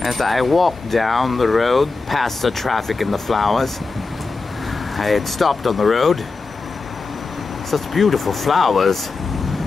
As I walked down the road past the traffic and the flowers, I had stopped on the road. Such beautiful flowers,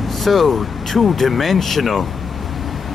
so two dimensional.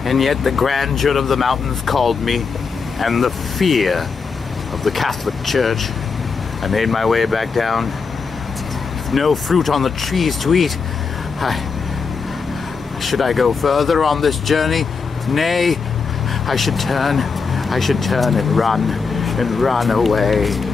And yet the grandeur of the mountains called me, and the fear of the Catholic Church. I made my way back down. No fruit on the trees to eat. I. Should I go further on this journey? Nay, I should turn. I should turn and run and run away.